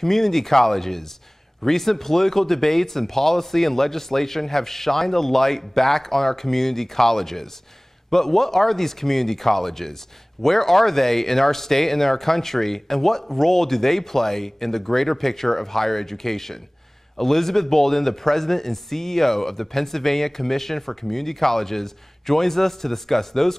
Community colleges. Recent political debates and policy and legislation have shined a light back on our community colleges. But what are these community colleges? Where are they in our state and in our country? And what role do they play in the greater picture of higher education? Elizabeth Bolden, the president and CEO of the Pennsylvania Commission for Community Colleges, joins us to discuss those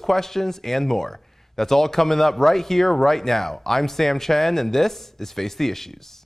questions and more. That's all coming up right here, right now. I'm Sam Chen, and this is Face the Issues.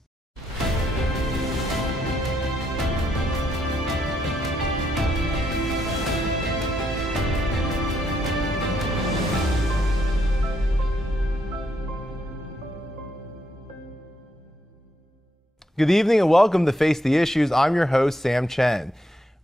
Good evening and welcome to Face the Issues. I'm your host, Sam Chen.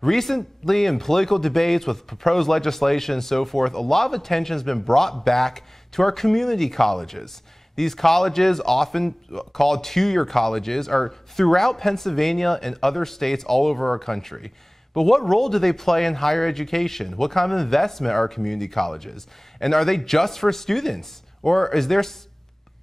Recently, in political debates with proposed legislation and so forth, a lot of attention has been brought back to our community colleges. These colleges, often called two year colleges, are throughout Pennsylvania and other states all over our country. But what role do they play in higher education? What kind of investment are community colleges? And are they just for students? Or is there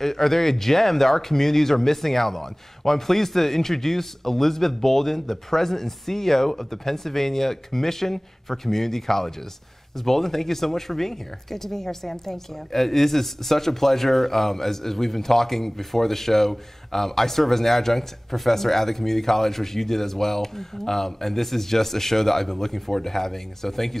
are they a gem that our communities are missing out on? Well, I'm pleased to introduce Elizabeth Bolden, the president and CEO of the Pennsylvania Commission for Community Colleges. Ms. Bolden, thank you so much for being here. Good to be here, Sam. Thank you. Uh, this is such a pleasure. Um, as, as, we've been talking before the show, um, I serve as an adjunct professor mm-hmm. at the community college, which you did as well. Mm-hmm. Um, and this is just a show that I've been looking forward to having. So thank you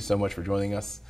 so much for joining us.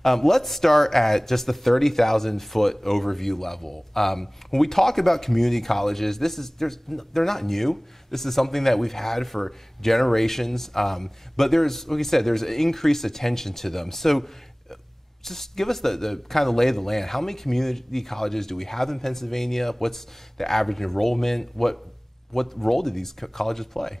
Um, let's start at just the 30,000 foot overview level. Um, when we talk about community colleges, this is they're not new. This is something that we've had for generations, um, but there's, like you said, there's increased attention to them. So, uh, just give us the, the kind of lay of the land. How many community colleges do we have in Pennsylvania? What's the average enrollment? What what role do these colleges play?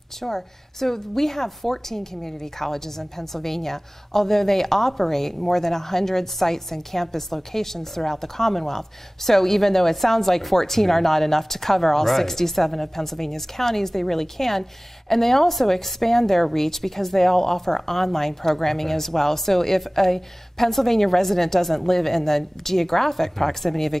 Sure. So we have 14 community colleges in Pennsylvania, although they operate more than 100 sites and campus locations throughout the Commonwealth. So even though it sounds like 14 are mm-hmm. not enough to cover all right. 67 of Pennsylvania's counties, they really can. And they also expand their reach because they all offer online programming okay. as well. So if a Pennsylvania resident doesn't live in the geographic mm-hmm. proximity of a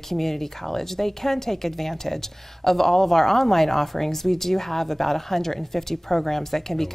community college, they can take advantage of all of our online offerings. We do have about 150 programs that can be oh, wow.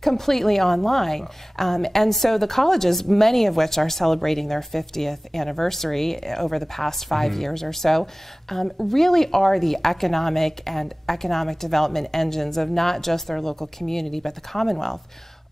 Completely online. Wow. Um, and so the colleges, many of which are celebrating their 50th anniversary over the past 5 mm-hmm. years or so, um, really are the economic and economic development engines of not just their local community, but the Commonwealth.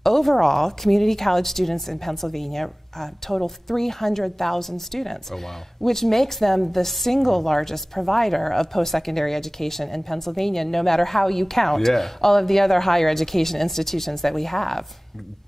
Overall, community college students in Pennsylvania uh, total 300,000 students, oh, wow. which makes them the single largest provider of post secondary education in Pennsylvania, no matter how you count yeah. all of the other higher education institutions that we have.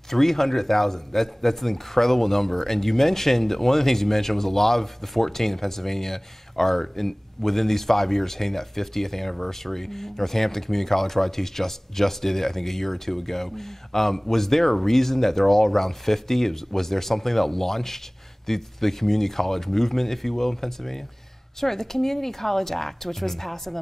300,000. That, that's an incredible number. And you mentioned, one of the things you mentioned was a lot of the 14 in Pennsylvania are in within these five years hitting that 50th anniversary. Mm-hmm. Northampton Community College, where I teach, just just did it. I think a year or two ago. Mm-hmm. Um, was there a reason that they're all around 50? Was, was there something that launched the, the community college movement, if you will, in Pennsylvania? Sure, the Community College Act, which was mm-hmm. passed in the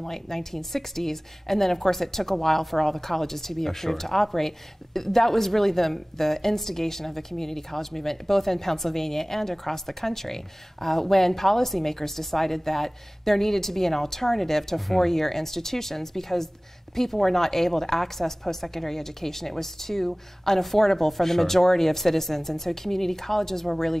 late 1960s, and then of course it took a while for all the colleges to be approved oh, sure. to operate. That was really the, the instigation of the community college movement, both in Pennsylvania and across the country, uh, when policymakers decided that there needed to be an alternative to mm-hmm. four year institutions because people were not able to access post-secondary education. It was too unaffordable for the sure. majority of citizens, and so community colleges were really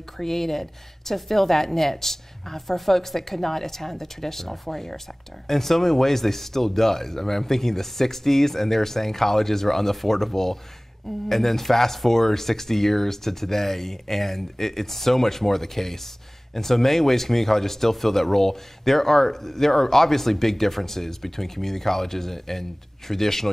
created to fill that niche uh, for folks that could not attend the traditional four-year sector. In so many ways, they still does. I mean, I'm thinking the '60s, and they're saying colleges were unaffordable. Mm-hmm. And then fast forward 60 years to today, and it, it's so much more the case. And so, in many ways, community colleges still fill that role. There are there are obviously big differences between community colleges and, and traditional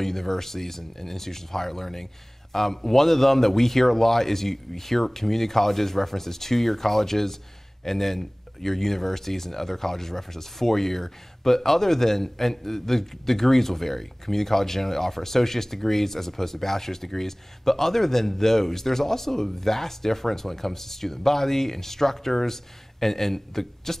universities and, and, institutions of higher learning. Um, one of them that we hear a lot is you, hear community colleges referenced as two-year colleges, and then your universities and other colleges referenced as four-year. But other than and the, the degrees will vary. Community colleges generally offer associate's degrees as opposed to bachelor's degrees. But other than those, there's also a vast difference when it comes to student body, instructors, and, and the, just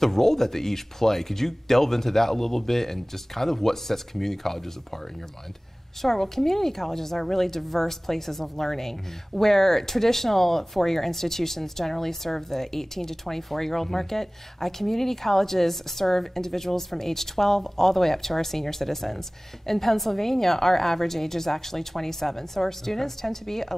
the role that they each play. Could you delve into that a little bit and just kind of what sets community colleges apart in your mind? Sure. Well, community colleges are really diverse places of learning mm-hmm. where traditional four year institutions generally serve the 18 to 24 year old mm-hmm. market. Uh, community colleges serve individuals from age 12 all the way up to our senior citizens. In Pennsylvania, our average age is actually 27, so our students okay. tend to be a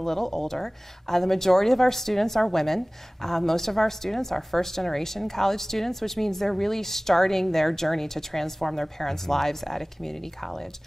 little older. Uh, the majority of our students are women. Uh, most of our students are first generation college students, which means they're really starting their journey to transform their parents' mm-hmm. lives at a community college.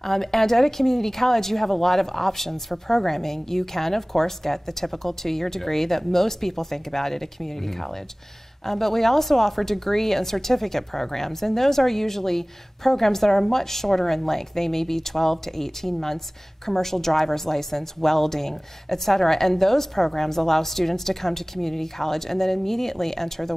Um, and at a community college, you have a lot of options for programming. You can, of course, get the typical two year degree that most people think about at a community mm-hmm. college. Um, but we also offer degree and certificate programs, and those are usually programs that are much shorter in length. They may be 12 to 18 months, commercial driver's license, welding, et cetera. And those programs allow students to come to community college and then immediately enter the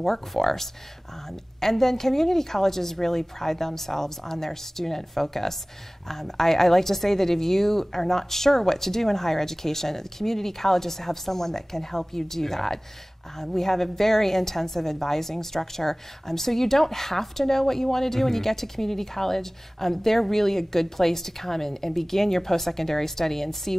workforce. Um, and then community colleges really pride themselves on their student focus. Um, I, I, like to say that if you are not sure what to do in higher education, the community colleges have someone that can help you do yeah. that. Um, we have a very intensive advising structure. Um, so you don't have to know what you want to do mm-hmm. when you mm-hmm. get to community college. Um, they're really a good place to come and, and begin your post secondary study and see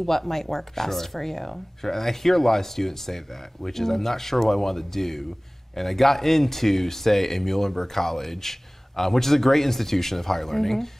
what might work best sure. for you. Sure. And I hear a lot of students say that, which is, mm-hmm. I'm not sure what I want to do. And I got into, say, a Muhlenberg College, um, which is a great institution of higher learning. Mm-hmm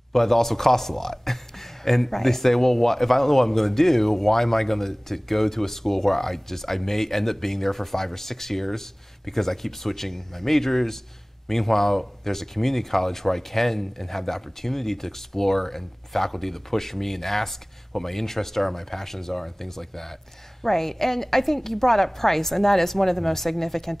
but it also costs a lot. and right. they say, well, what, if I don't know what I'm going to do, why am I going to go to a school where I just I may end up being there for five or six years because I keep switching my majors. Meanwhile, there's a community college where I can and have the opportunity to explore and faculty to push for me and ask what my interests are, my passions are, and things like that. Right, and I think you brought up price, and that is one of the most significant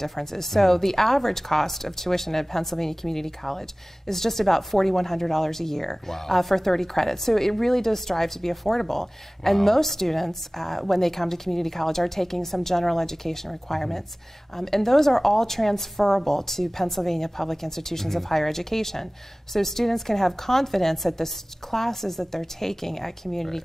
differences. So mm-hmm. the average cost of tuition at Pennsylvania Community College is just about $4,100 a year wow. uh, for 30 credits. So it really does strive to be affordable. Wow. And most students, uh, when they come to community college, are taking some general education requirements, mm-hmm. um, and those are all transferable to Pennsylvania public institutions mm-hmm. of higher education. So students can have confidence that the classes that they're taking at community right.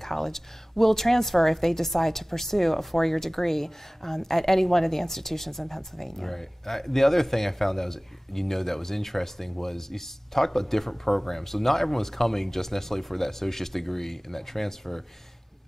college will transfer if they decide to pursue a four-year degree um, at any one of the institutions in Pennsylvania. Right. the other thing I found that was, you know, that was interesting was you talked about different programs. So not everyone's coming just necessarily for that associate's degree and that transfer.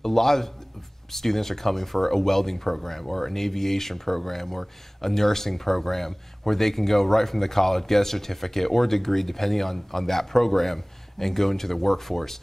A lot of students are coming for a welding program or an aviation program or a nursing program where they can go right from the college, get a certificate or degree depending on, on that program and go into the workforce.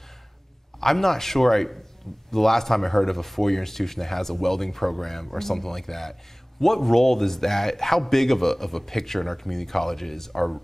I'm not sure I the last time I heard of a four-year institution that has a welding program or mm-hmm. something like that. What role does that? How big of a of a picture in our community colleges are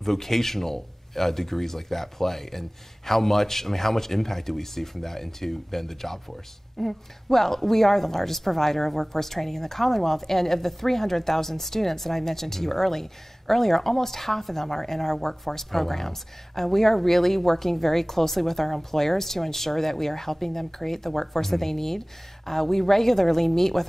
vocational uh, degrees like that play, and how much? I mean, how much impact do we see from that into then the job force? Mm-hmm. Well, we are the largest provider of workforce training in the Commonwealth, and of the 300,000 students that I mentioned to mm-hmm. you early, earlier, almost half of them are in our workforce programs. Oh, wow. uh, we are really working very closely with our employers to ensure that we are helping them create the workforce mm-hmm. that they need. Uh, we regularly meet with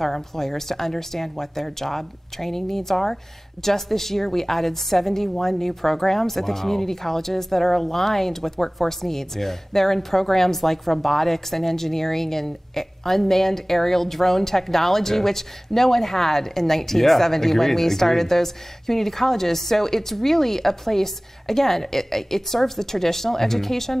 our employers to understand what their job training needs are. Just this year, we added 71 new programs at wow. the community colleges that are aligned with workforce needs. Yeah. They're in programs like robotics and engineering and unmanned aerial drone technology, yeah. which no one had in 1970 yeah, when we started those community colleges. So it's really a place, again, it, it serves the traditional mm-hmm. education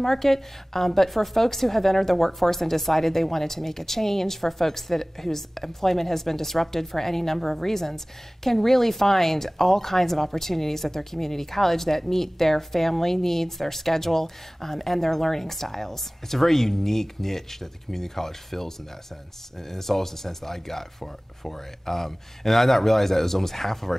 market, um, but for folks who have entered the workforce and decided they wanted to make a change, for folks that whose employment has been disrupted for any number of reasons, can really find all kinds of opportunities at their community college that meet their family needs, their schedule, um, and their learning styles. It's a very unique niche that the community college fills in that that sense, and it's always the sense that I got for for it. Um, and I did not realize that it was almost half of our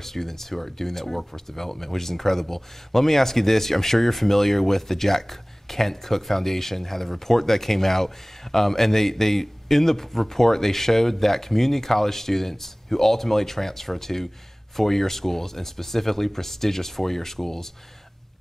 students who are doing that sure. workforce development, which is incredible. Let me ask you this: I'm sure you're familiar with the Jack Kent Cooke Foundation had a report that came out, um, and they they in the report they showed that community college students who ultimately transfer to four-year schools and specifically prestigious four-year schools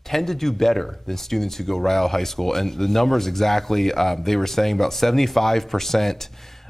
tend to do better than students who go right out of high school. And the numbers exactly, um, they were saying about 75%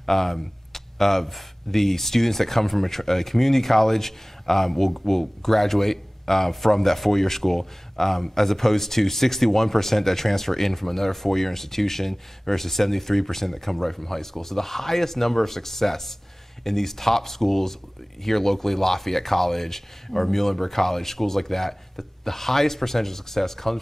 um, of the students that come from a, a community college um, will, will graduate uh, from that four-year school, um, as opposed to 61% that transfer in from another four-year institution versus 73% that come right from high school. So the highest number of success in these top schools here locally, Lafayette College or mm-hmm. Muhlenberg College, schools like that, the, the highest percentage of success comes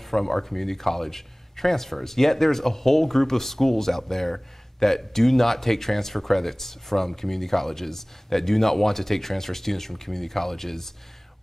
from our community college transfers. Yet there's a whole group of schools out there that do not take transfer credits from community colleges, that do not want to take transfer students from community colleges.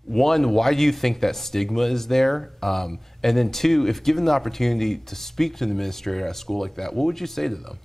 One, why do you think that stigma is there? Um, and then two, if given the opportunity to speak to an administrator at a school like that, what would you say to them?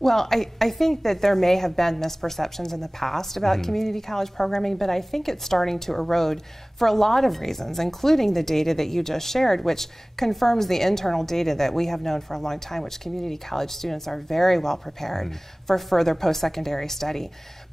Well, I, I think that there may have been misperceptions in the past about mm-hmm. community college programming, but I think it's starting to erode for a lot of reasons, including the data that you just shared, which confirms the internal data that we have known for a long time, which community college students are very well prepared mm-hmm. for further post secondary study.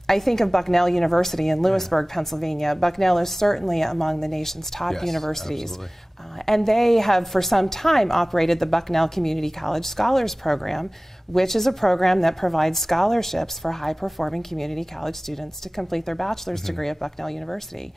I think of Bucknell University in Lewisburg, yeah. Pennsylvania. Bucknell is certainly among the nation's top yes, universities. Uh, and they have, for some time, operated the Bucknell Community College Scholars Program, which is a program that provides scholarships for high performing community college students to complete their bachelor's mm-hmm. degree at Bucknell University.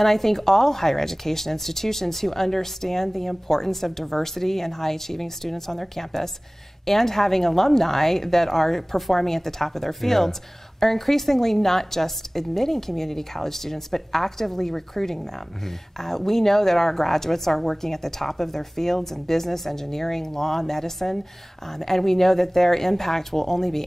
And I think all higher education institutions who understand the importance of diversity and high achieving students on their campus and having alumni that are performing at the top of their fields. Yeah are increasingly not just admitting community college students, but actively recruiting them. Mm-hmm. Uh, we know that our graduates are working at the top of their fields in business, engineering, law, medicine, um, and we know that their impact will only be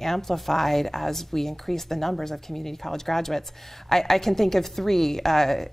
amplified as we increase the numbers of community college graduates. I, I can think of three. Uh,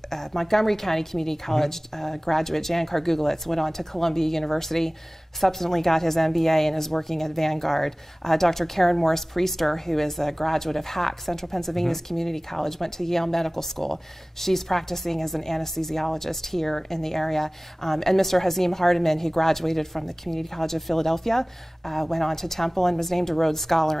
uh, Montgomery County Community mm-hmm. College mm-hmm. uh, graduate Jan Kargugulitz went on to Columbia University, subsequently got his MBA and is working at Vanguard. Uh, Dr. Karen Morris Priester, who is a graduate of HACC, Central Pennsylvania's mm-hmm. Community College, went to Yale Medical School. She's practicing as an anesthesiologist here in the area. Um, and Mr. Hazim Hardeman, who graduated from the Community College of Philadelphia, uh, went on to Temple and was named a Rhodes Scholar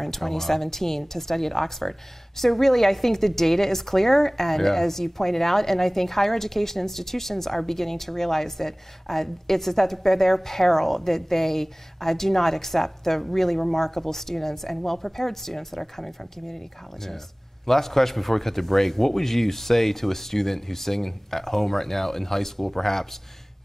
in 2017 oh, wow. to study at Oxford. So really, I think the data is clear, and yeah. as you pointed out, and I think higher education institutions are beginning to realize that uh, it's at their peril that they uh, do not accept the really remarkable students and well-prepared students that are coming from community colleges. Yeah. Last question before we cut the break. What would you say to a student who's sitting at home right now, in high school perhaps,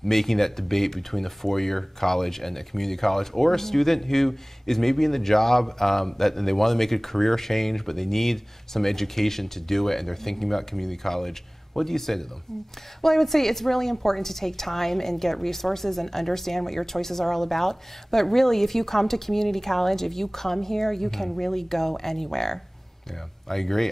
making that debate between a four-year college and a community college, or a mm-hmm. student who is maybe in the job um, that and they want to make a career change, but they need some education to do it, and they're thinking about community college. What do you say to them? Mm-hmm. Well, I would say it's really important to take time and get resources and understand what your choices are all about. But really, if you come to community college, if you come here, you mm-hmm. can really go anywhere. Yeah, I agree.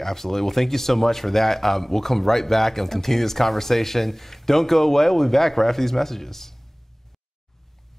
Absolutely. Well, thank you so much for that. Um, we'll come right back and continue this conversation. Don't go away. We'll be back right after these messages.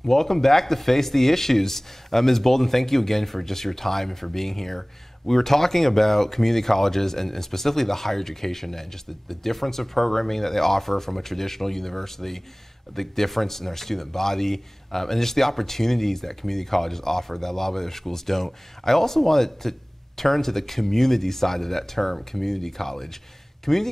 Welcome back to Face the Issues. Uh, Ms. Bolden, thank you again for just your time and for being here. We were talking about community colleges and, and specifically the higher education and just the, the difference of programming that they offer from a traditional university, the difference in their student body, um, and just the opportunities that community colleges offer that a lot of other schools don't. I also wanted to turn to the community side of that term, community college. Community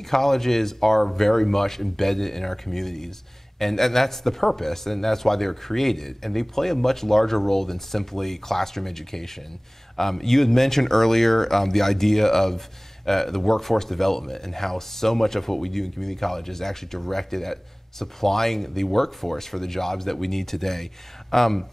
colleges are very much embedded in our communities. And, and that's the purpose, and that's why they were created. And they play a much larger role than simply classroom education. Um, you had mentioned earlier um, the idea of uh, the workforce development and how so much of what we do in community college is actually directed at supplying the workforce for the jobs that we need today. Um,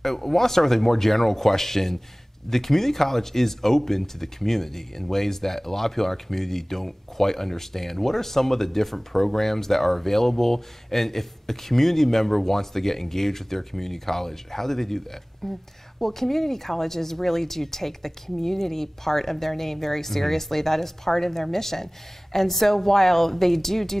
I want to start with a more general question the community college is open to the community in ways that a lot of people in our community don't quite understand. What are some of the different programs that are available? And if a community member wants to get engaged with their community college, how do they do that? Mm-hmm. Well, community colleges really do take the community part of their name very mm-hmm. seriously. Mm-hmm. That is part of their mission. And so while they do do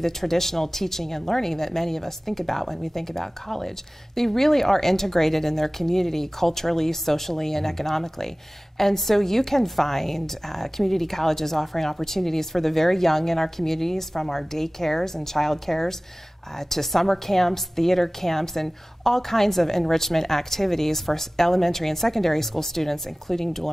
the traditional teaching and learning that many of us think about when we think about college, they really are integrated in their community culturally, socially, and mm-hmm. economically. And so you can find uh, community colleges offering opportunities for the very young in our communities from our daycares and child cares uh, to summer camps, theater camps, and all kinds of enrichment activities for elementary and secondary school students, including dual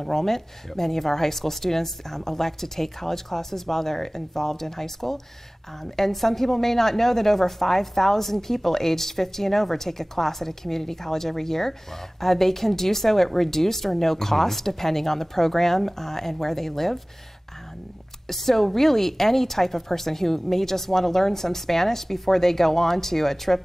enrollment. Yep. Many of our high school students um, elect to take college classes while they're involved in high school. Um, and some people may not know that over 5,000 people aged 50 and over take a class at a community college every year. Wow. Uh, they can do so at reduced or no mm-hmm. cost, mm-hmm. depending on the program uh, and where they live. Um, so really any type of person who may just want to learn some Spanish before they go on to a trip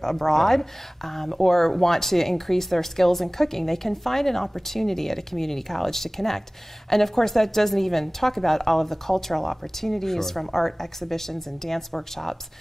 abroad yeah. um, or want to increase their skills in cooking, they can find an opportunity at a community college to connect. And of course that doesn't even talk about all of the cultural opportunities sure. from art exhibitions and dance workshops.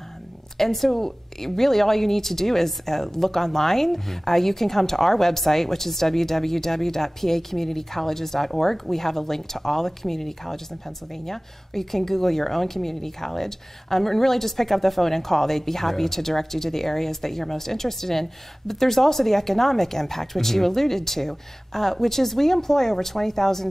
Um, and so, really, all you need to do is uh, look online. Mm-hmm. Uh, you can come to our website, which is www.pacommunitycolleges.org. We have a link to all the community colleges in Pennsylvania, or you can Google your own community college um, and really just pick up the phone and call. They'd be happy yeah. to direct you to the areas that you're most interested in. But there's also the economic impact, which mm-hmm. you alluded to, uh, which is we employ over 20,000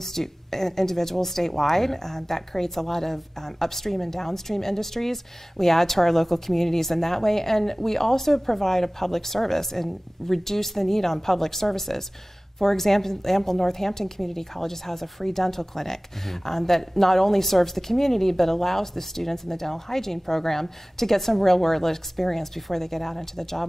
students individuals statewide. Yeah. Uh, that creates a lot of um, upstream and downstream industries. We add to our local communities in that way, and we also provide a public service and reduce the need on public services. For example, Northampton Community Colleges has a free dental clinic mm-hmm. um, that not only serves the community but allows the students in the dental hygiene program to get some real world experience before they get out into the job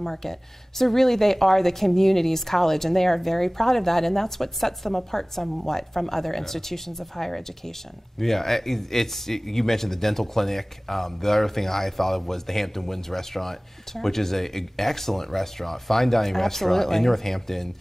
market. So, really, they are the community's college and they are very proud of that, and that's what sets them apart somewhat from other yeah. institutions of higher education. Yeah, it's you mentioned the dental clinic. Um, the other thing I thought of was the Hampton Winds restaurant, sure. which is an excellent restaurant, fine dining Absolutely. restaurant in Northampton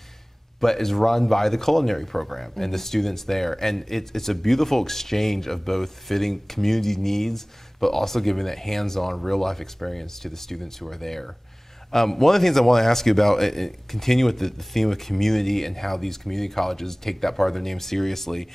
but is run by the culinary program and the mm-hmm. students there. And it's, it's a beautiful exchange of both fitting community needs, but also giving that hands on, real life experience to the students who are there. Um, one of the things I want to ask you about, uh, uh, continue with the, the, theme of community and how these community colleges take that part of their name seriously.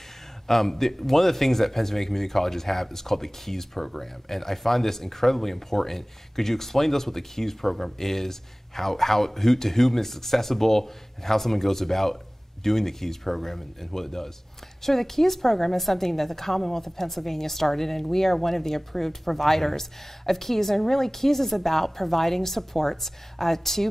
Um, the, one of the things that Pennsylvania community colleges have is called the KEYS program, and I find this incredibly important. Could you explain to us what the KEYS program is how, how who, to whom it's accessible and how someone goes about doing the KEYS program and, and what it does. Sure, the KEYS program is something that the Commonwealth of Pennsylvania started, and we are one of the approved providers mm-hmm. of KEYS. And really, KEYS is about providing supports uh, to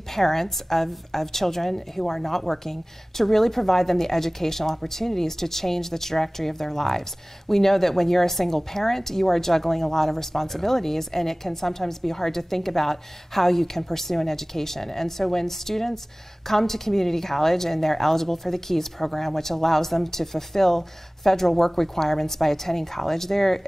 parents of, of children who are not working to really provide them the educational opportunities to change the trajectory of their lives. We know that when you're a single parent, you are juggling a lot of responsibilities, yeah. and it can sometimes be hard to think about how you can pursue an education. And so, when students come to community college and they're eligible for the KEYS program, which allows them to fulfill federal work requirements by attending college. There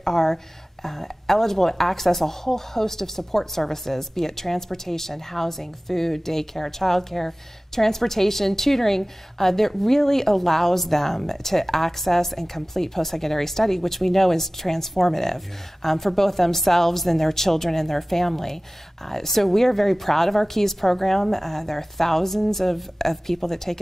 are uh, eligible to access a whole host of support services, be it transportation, housing, food, daycare, childcare, transportation, tutoring, uh, that really allows them to access and complete post secondary study, which we know is transformative yeah. um, for both themselves and their children and their family. Uh, so we are very proud of our KEYS program. Uh, there are thousands of, of people that take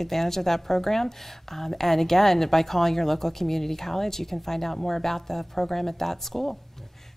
advantage of that program. Um, and again, by calling your local community college, you can find out more about the program at that school.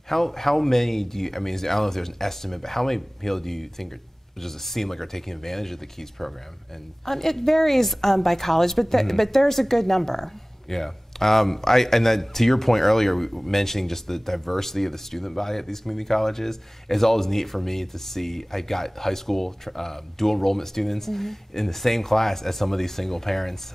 How how many do you? I mean, I don't know if there's an estimate, but how many people do you think are, does it seem like are taking advantage of the KEYS program? And um, it varies um, by college, but the, mm-hmm. but there's a good number. Yeah. Um, I, and then to your point earlier, mentioning just the diversity of the student body at these community colleges is always neat for me to see. I got high school um, dual enrollment students mm-hmm. in the same class as some of these single parents,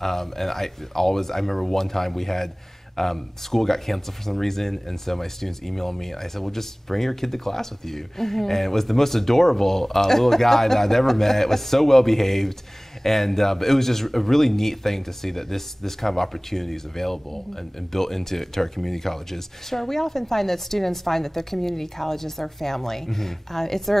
um, and I always I remember one time we had um, school got canceled for some reason, and so my students emailed me. I said, "Well, just bring your kid to class with you." Mm-hmm. And it was the most adorable uh, little guy that I've ever met. It was so well behaved, and uh, it was just a really neat thing to see that this this kind of opportunity is available mm-hmm. and, and, built into to our community colleges. Sure, we often find that students find that their community college is their family. Mm-hmm. Uh, it's their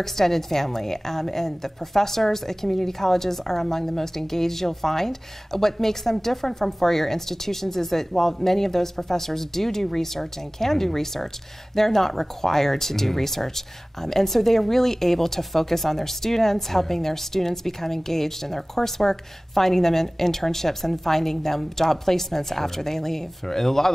extended family, um, and the professors at community colleges are among the most engaged you'll find. What makes them different from four-year institutions is that while many of those professors do do research and can mm-hmm. do research, they're not required to do mm-hmm. research, um, and so they are really able to focus on their students, helping yeah. their students become engaged in their course coursework, finding them in internships, and finding them job placements sure. after they leave. Sure. And a lot of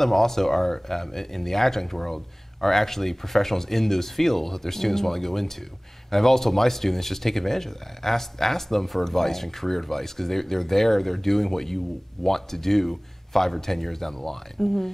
them also are, um, in the adjunct world, are actually professionals in those fields that their students mm-hmm. want to go into. And I've also told my students just take advantage of that. Ask, ask them for advice right. and career advice because they're, they're there, they're doing what you want to do five or 10 years down the line. Mm-hmm.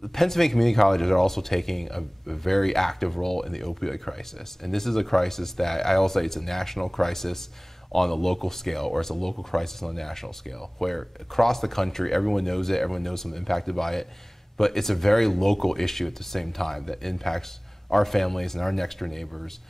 The Pennsylvania community colleges are also taking a, a, very active role in the opioid crisis. And this is a crisis that I also say it's a national crisis on a local scale or it's a local crisis on a national scale where across the country everyone knows it everyone knows i'm impacted by it but it's a very local issue at the same time that impacts our families and our next door neighbors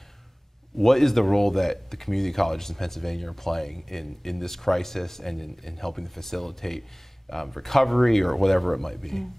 what is the role that the community colleges in pennsylvania are playing in, in this crisis and in, in helping to facilitate um, recovery or whatever it might be? Mm.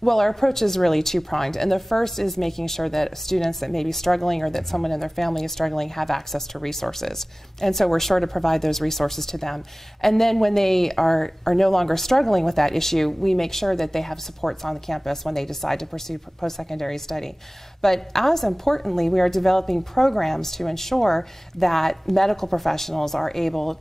Well, our approach is really two pronged. And the first is making sure that students that may be struggling or that someone in their family is struggling have access to resources. And so we're sure to provide those resources to them. And then when they are, are no longer struggling with that issue, we make sure that they have supports on the campus when they decide to pursue post secondary study. But as importantly, we are developing programs to ensure that medical professionals are able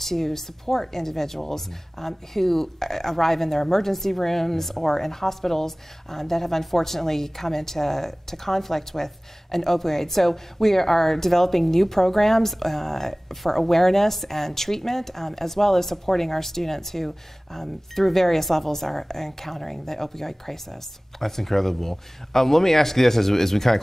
to support individuals mm-hmm. um, who uh, arrive in their emergency rooms or in hospitals um, that have unfortunately come into to conflict with an opioid. So we are developing new programs uh, for awareness and treatment, um, as well as supporting our students who, um, through various levels, are encountering the opioid crisis. That's incredible. Um, let me ask you this as, as, we kind of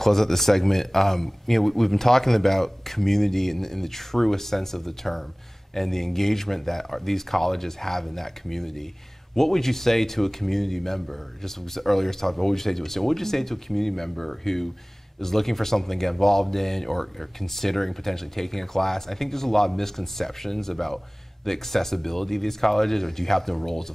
close out this segment. Um, you know, we, have been talking about community in, in, the truest sense of the term and the engagement that these colleges have in that community. What would you say to a community member? Just earlier talk what would you say to a what would you say to a community member who is looking for something to get involved in or, or considering potentially taking a class? I think there's a lot of misconceptions about the accessibility of these colleges, or do you have to enroll as a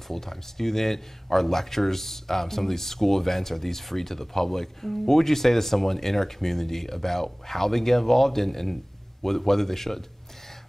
full-time student? Are lectures, um, some of these school events, are these free to the public? Mm-hmm. What would you say to someone in our community about how they get involved and, and whether they should?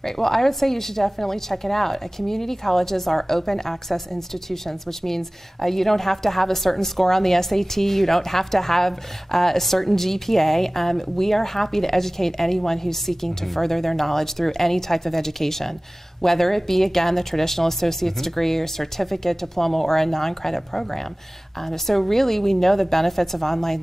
Right. Well, I would say you should definitely check it out. Uh, community colleges are open access institutions, which means uh, you don't have to have a certain score on the SAT. You don't have to have uh, a certain GPA. Um, we are happy to educate anyone who's seeking mm-hmm. to further their knowledge through any type of education whether it be, again, the traditional associate's mm-hmm. degree or certificate, diploma, or a non credit program. Um, so, really, we know the benefits of online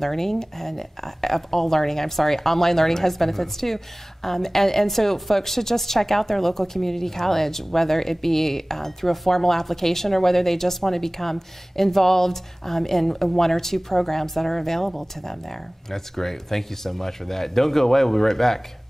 learning and uh, of all learning. I'm sorry, online learning right. has benefits mm-hmm. too. Um, and, and, so, folks should just check out their local community college, whether it be uh, through a formal application or whether they just want to become involved um, in one or two programs that are available to them there. That's great. Thank you so much for that. Don't go away, we'll be right back.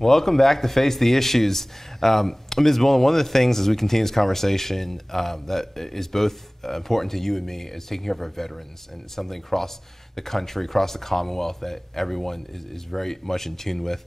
Welcome back to Face the Issues. Um, Ms. Bolden, one of the things as we continue this conversation um, that is both important to you and me is taking care of our veterans and something across the country, across the Commonwealth that everyone is, is very much in tune with.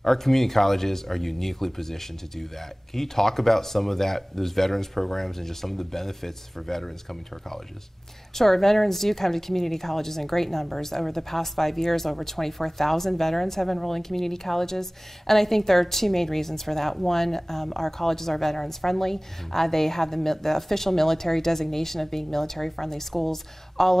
Our community colleges are uniquely positioned to do that. Can you talk about some of that, those veterans programs, and just some of the benefits for veterans coming to our colleges? Sure, veterans do come to community colleges in great numbers. Over the past five years, over 24,000 veterans have enrolled in community colleges, and I think there are two main reasons for that. One, um, our colleges are veterans friendly. Mm-hmm. Uh, they have the, the official military designation of being military friendly schools. All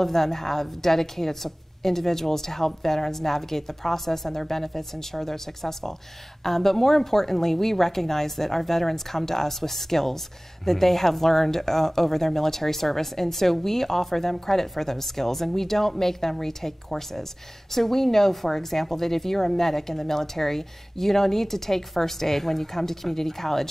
of them have dedicated support individuals to help veterans navigate the process and their benefits ensure they're successful. Um, but more importantly, we recognize that our veterans come to us with skills that mm-hmm. they have learned uh, over their military service. And so we offer them credit for those skills and we don't make them retake courses. So we know, for example, that if you're a medic in the military, you don't need to take first aid when you come to community college.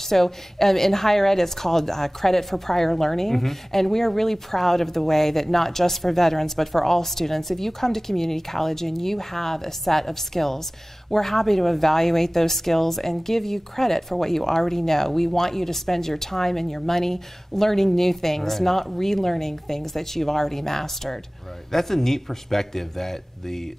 So um, in higher ed, it's called uh, credit for prior learning. Mm-hmm. And we are really proud of the way that not just for veterans, but for all students, if you come to to community college and you have a set of skills, we're happy to evaluate those skills and give you credit for what you already know. We want you to spend your time and your money learning new things, right. not relearning things that you've already mastered. Right. That's a neat perspective that the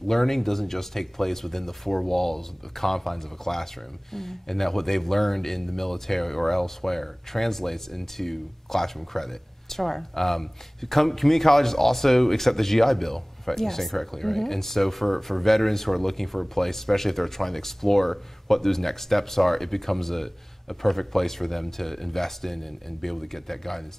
learning doesn't just take place within the four walls, the confines of a classroom, mm-hmm. and that what they've learned in the military or elsewhere translates into classroom credit. Sure. Um, community colleges also accept the GI Bill, I'm yes. saying correctly, right? Mm-hmm. And so for, for veterans who are looking for a place, especially if they're trying to explore what those next steps are, it becomes a, a perfect place for them to invest in and, and be able to get that guidance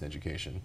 and education.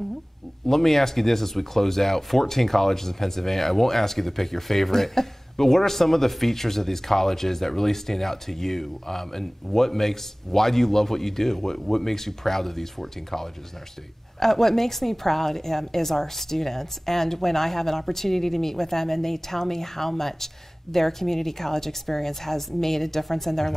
Mm-hmm. Let me ask you this as we close out 14 colleges in Pennsylvania. I won't ask you to pick your favorite. But what are some of the features of these colleges that really stand out to you? Um, and what makes, why do you love what you do? What, what makes you proud of these 14 colleges in our state? Uh, what makes me proud um, is our students. And when I have an opportunity to meet with them and they tell me how much their community college experience has made a difference in their mm-hmm.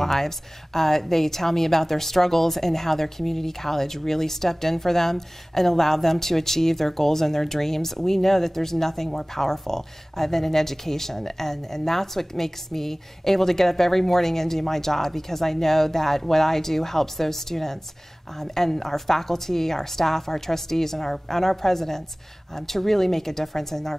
lives. Uh, they tell me about their struggles and how their community college really stepped in for them and allowed them to achieve their goals and their dreams. We know that there's nothing more powerful uh, than an education, and, and that's what makes me able to get up every morning and do my job because I know that what I do helps those students um, and our faculty, our staff, our trustees, and our, and our presidents um, to really make a difference in our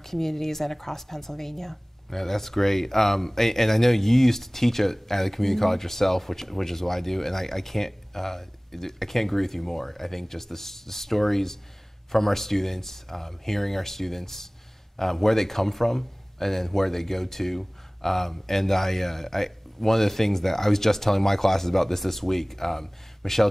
communities and across Pennsylvania. Yeah, that's great. Um, and, I know you used to teach at, at a community mm-hmm. college yourself, which which is what I do, and I, I can't uh, I can't agree with you more. I think just the, the stories from our students, um, hearing our students, um, where they come from, and then where they go to. Um, and I, uh, I, one of the things that I was just telling my classes about this this week. Um, Michelle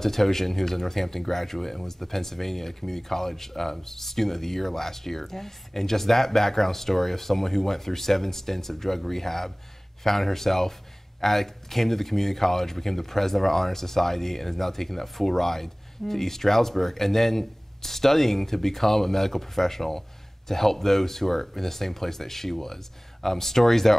Totosian, who's a Northampton graduate and was the Pennsylvania Community College um, Student of the Year last year. Yes. And just that background story of someone who went through seven stints of drug rehab, found herself, at, came to the community college, became the president of our honor society, and is now taking that full ride mm. to East Stroudsburg, and then studying to become a medical professional to help those who are in the same place that she was. Um, stories that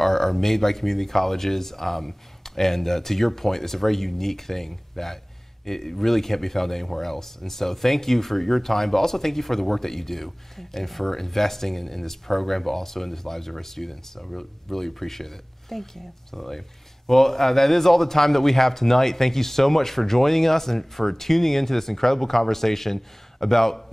are, are, made by community colleges, um, and uh, to your point, it's a very unique thing that it really can't be found anywhere else. And so, thank you for your time, but also thank you for the work that you do thank and you. for investing in, in, this program, but also in the lives of our students. So, really, really appreciate it. Thank you. Absolutely. Well, uh, that is all the time that we have tonight. Thank you so much for joining us and for tuning into this incredible conversation about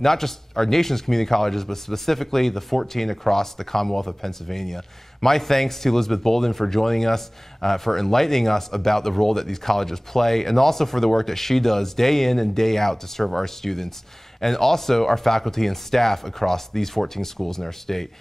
not just our nation's community colleges, but specifically the 14 across the Commonwealth of Pennsylvania. My thanks to Elizabeth Bolden for joining us, uh, for enlightening us about the role that these colleges play, and also for the work that she does day in and day out to serve our students, and also our faculty and staff across these 14 schools in our state.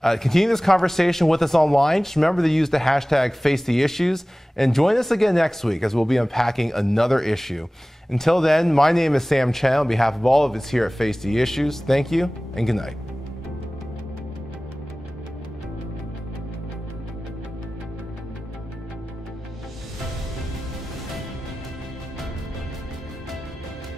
Uh, continue this conversation with us online. Just remember to use the hashtag face the issues and join us again next week as we'll be unpacking another issue. Until then, my name is Sam Chen on behalf of all of us here at Face the Issues. Thank you and good night.